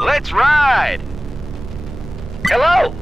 Let's ride! Hello?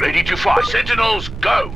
Ready to fight. Sentinels, go!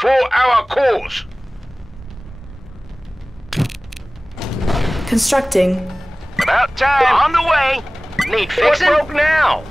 For our cause! Constructing. About time. On the way. Need fixing? What broke now?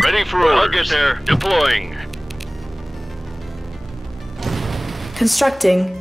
Ready for orders. I'll get there. Deploying. Constructing.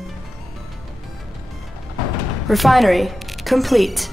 Refinery. Complete.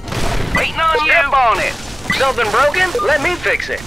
Waiting on Step you. Step on it. Something broken? Let me fix it.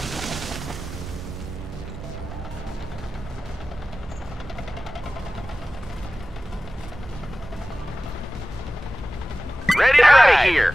Ready to Out ride. of here.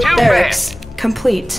Two Barracks. Complete.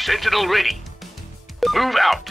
Sentinel ready. Move out.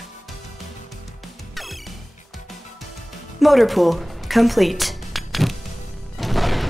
Motor pool. Complete.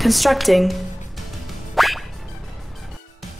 Constructing.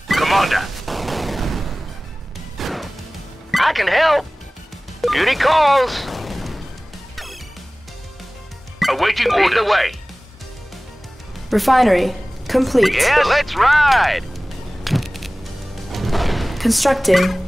Commander. I can help. Duty calls. Awaiting Lead orders. the way. Refinery. Complete. Yes, let's ride. Constructing.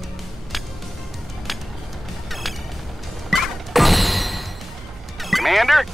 Commander?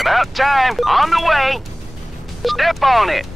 About time. On the way. Step on it.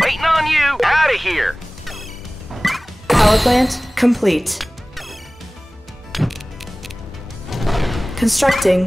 Waiting on you. Out of here. Power plant complete. Constructing.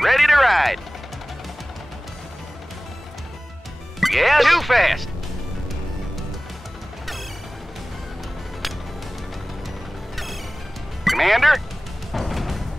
Ready to ride. Yes? Too fast. Commander?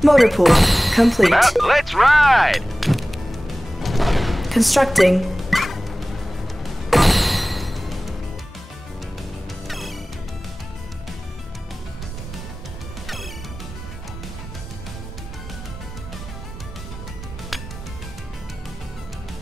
Motor pool, complete. Well, let's ride! Constructing.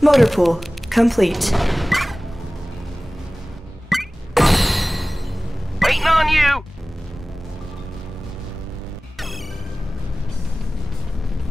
Motor pool, complete.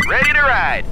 Ready to ride.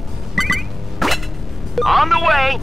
On the way.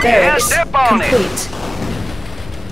There yeah, step on complete. it.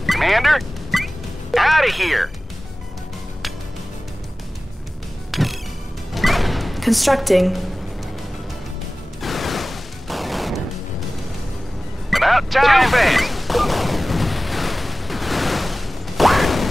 Commander, out of here. Constructing. About time. Too fast.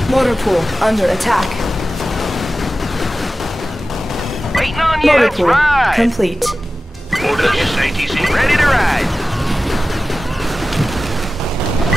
Motor pool under attack. Waiting on you. Motor pool ride. complete. Orders, ATC. Ready to ride.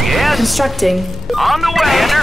Yes. Constructing. On the way, Ender.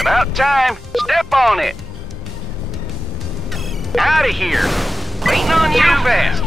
About time. Step on it. Out of here. Waiting on you. Fast.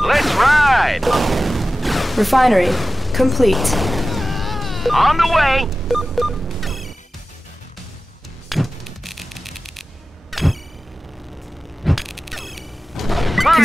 Let's ride. Refinery complete. On the way.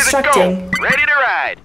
Constructing. To Ready to ride.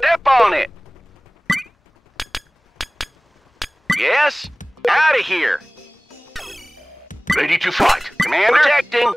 Step on it. Yes? Out of here. Ready to fight. Commander? Protecting.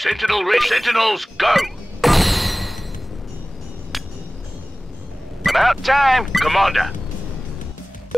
Sentinel ready. Sentinels, go. About time. Commander.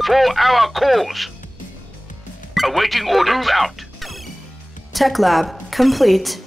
For our cause. Awaiting orders. Move out. Tech lab complete.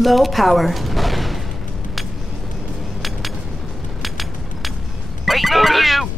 Low power. Waiting on you.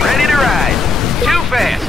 Ready to ride. Too fast.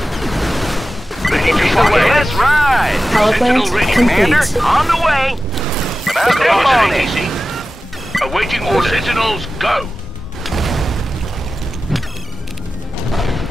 Ready to fight. Let's ride. Power plant complete. Commander, on the way. About to on it. Awaiting orders. Sentinels, go.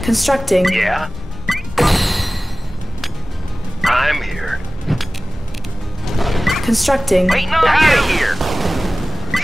Constructing. Yeah? I'm here. Constructing. Waiting on you here.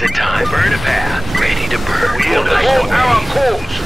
The time. Burn a path. Ready to burn. We'll hold our course.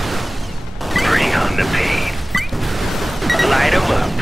Bring on the pain. Light 'em up.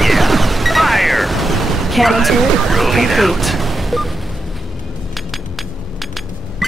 Yeah. Fire! Cannon turret Rolling complete. out.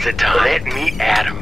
The time. Let me at him.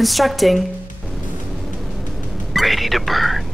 Constructing. Ready to burn.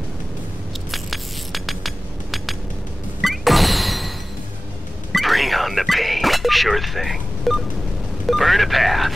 Bring on the pain. Sure thing. Burn a path.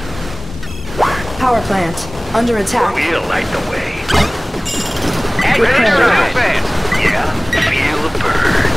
Power plant under attack. We'll light the way. Ready Repair. Yeah, feel the burn.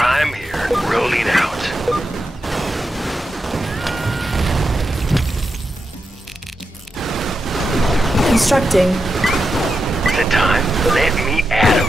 I'm here, rolling out. Constructing. The time, let me at him.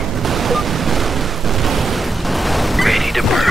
Ready to burn.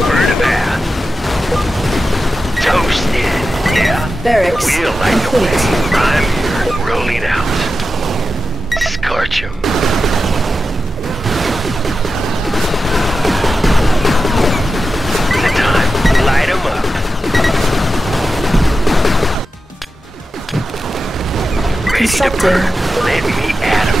Burn. Let me at him.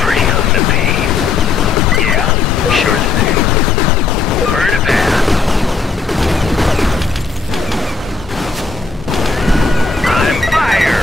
Bring on the pain. Yeah, sure thing. Burn a path. I'm fire.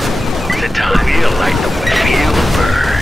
The time feel like the way. Feel the burn.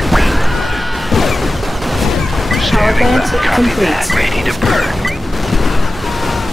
Power plant complete. that. Ready to burn.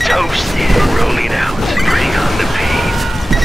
Toasted. Rolling out. Bring on the pain.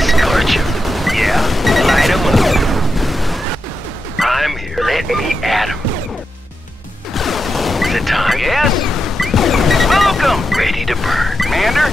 Scorch him. Yeah. Light him up. I'm here. Let me at him. The time. Yes? Welcome, Ready to burn. Commander.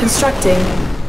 Constructing.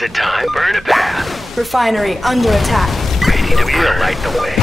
The time, burn a path. Refinery under attack. Ready to we'll light the way.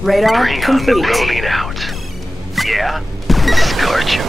Radar Bring on the complete. rolling out. Yeah, scorch him.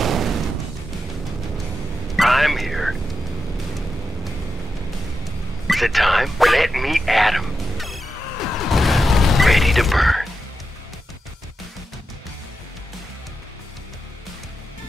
I'm here. The time, let me at him. Ready to burn.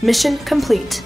Mission complete.